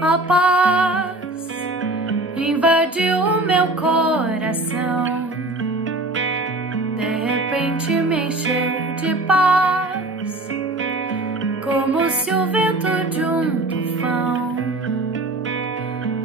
A paz invadiu meu coração. De repente me encheu de paz, como se o vento de um tufão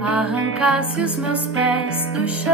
arrancasse os meus pés do chão,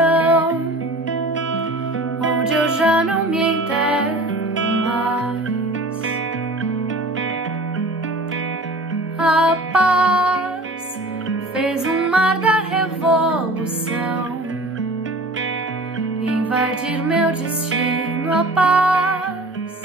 invadir meu destino a paz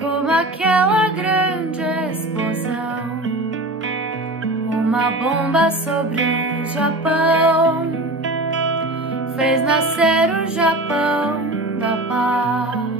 como aquela grande explosão uma bomba sobre o Japão fez nascer o Japão da paz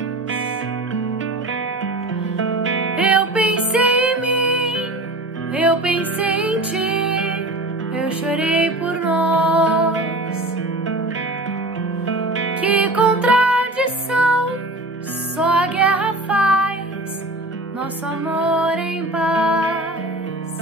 eu pensei em mim eu pensei em ti eu chorei por nós. Nosso amor em paz.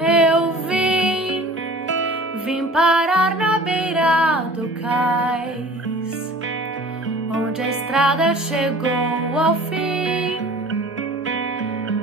Eu vim, vim parar na beira do cais, onde a estrada chegou ao fim,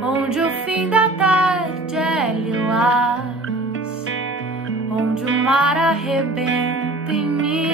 onde o fim da tarde é lilás, onde o mar arrebenta em mim,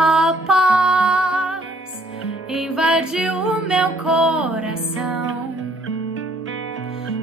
A paz invadiu o meu coração,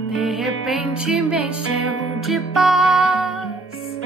de repente me encheu de paz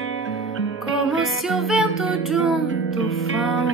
como se o vento de um tufão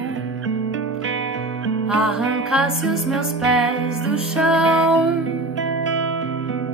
arrancasse os meus pés do chão,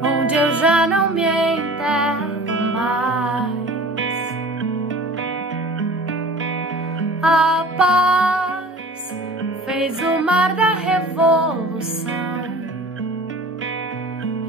onde eu já me enterro mais. A paz fez o mar da revolução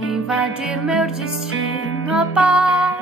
invadir meu destino. A paz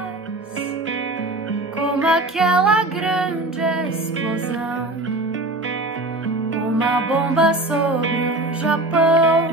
como aquela grande explosão, uma bomba sobre o Japão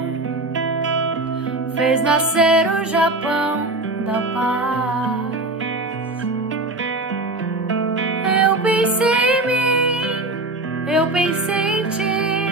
fez nascer o Japão da paz. Eu pensei em mim, eu pensei em ti,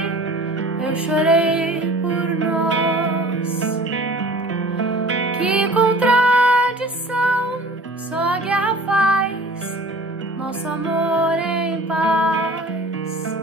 eu chorei por nós. Que contradição, só a guerra faz nosso amor em paz.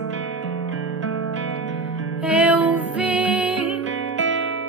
Eu vim,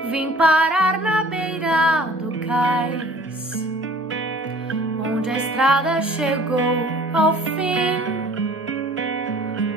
vim parar na beira do cais, onde a estrada chegou ao fim,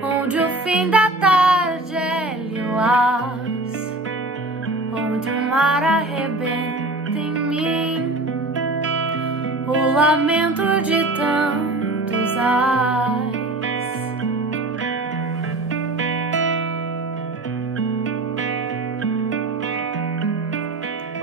onde o fim da tarde é lilás, onde o mar arrebenta em mim, o lamento de tanto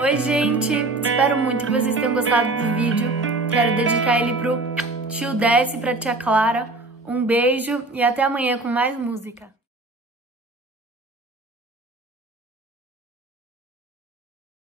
Oi, gente! Espero muito que vocês tenham gostado do vídeo. Quero dedicar ele pro tio Desce, pra tia Clara. Um beijo e até amanhã com mais música.